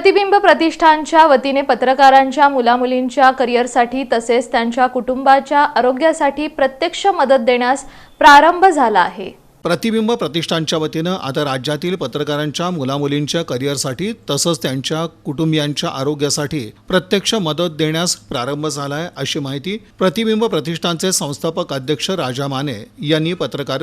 प्रतिबिंब प्रतिष्ठानच्या वतीने पत्रकारांच्या मुलामुलींच्या करिअरसाठी तसेच त्यांच्या कुटुंबाच्या आरोग्यासाठी प्रत्यक्ष मदत देण्यास प्रारंभ झाला आहे. प्रतिबिंब प्रतिष्ठानच्या वतीनं आता राज्यातील पत्रकारांच्या मुलामुलींच्या करिअरसाठी तसंच त्यांच्या कुटुंबियांच्या आरोग्यासाठी प्रत्यक्ष मदत देण्यास प्रारंभ झाला आहे अशी माहिती प्रतिबिंब प्रतिष्ठानचे संस्थापक अध्यक्ष राजा माने यांनी पत्रकार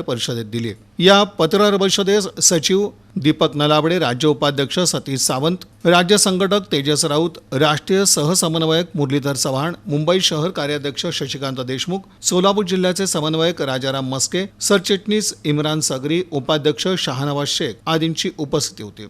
परिषदेत दिली. या पत्रकार परिषदेस सचिव दीपक नलावडे राज्य उपाध्यक्ष सतीश सावंत राज्य संघटक तेजस राऊत राष्ट्रीय सहसमन्वयक मुरलीधर चव्हाण मुंबई शहर कार्याध्यक्ष शशिकांत देशमुख सोलापूर जिल्ह्याचे समन्वयक राजाराम मस्के सरचिटणीस इम्रान सगरी उपाध्यक्ष शहानवाज शेख आदींची उपस्थिती होती.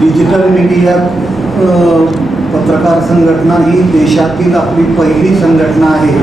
डिजिटल मीडिया पत्रकार संघटना ही देशातील आपली पहिली संघटना आहे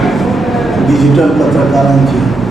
डिजिटल पत्रकारांची.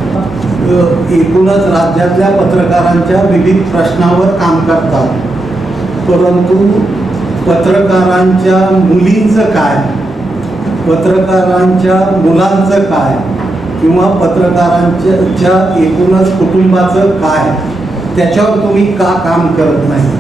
एकूणच राज्यातल्या पत्रकारांच्या विविध प्रश्नावर काम करतात. परंतु पत्रकारांच्या मुलींचं काय? पत्रकारांच्या मुलांचं काय? किंवा पत्रकारांच्या एकूणच कुटुंबाचं काय? त्याच्यावर तुम्ही का काम करत नाही?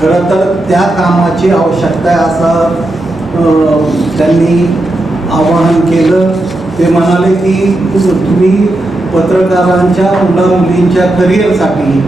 खरं तर त्या कामाची आवश्यकता आहे असं त्यांनी आवाहन केलं. ते म्हणाले की तुम्ही पत्रकारांच्या मुला मुलींच्या करिअरसाठी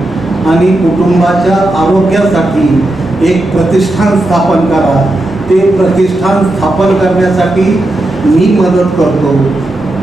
आणि कुटुंबाच्या आरोग्यासाठी एक प्रतिष्ठान स्थापन करा. ते प्रतिष्ठान स्थापन करण्यासाठी मी मदत करतो.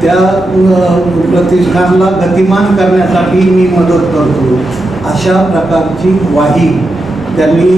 त्या प्रतिष्ठानला गतिमान करण्यासाठी मी मदत करतो. अशा प्रकारची ग्वाही त्यांनी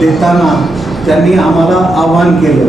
देताना त्यांनी आम्हाला आवाहन केलं.